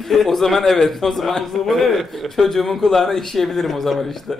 o zaman evet. O zaman, O zaman evet. çocuğumun kulağına işleyebilirim o zaman işte.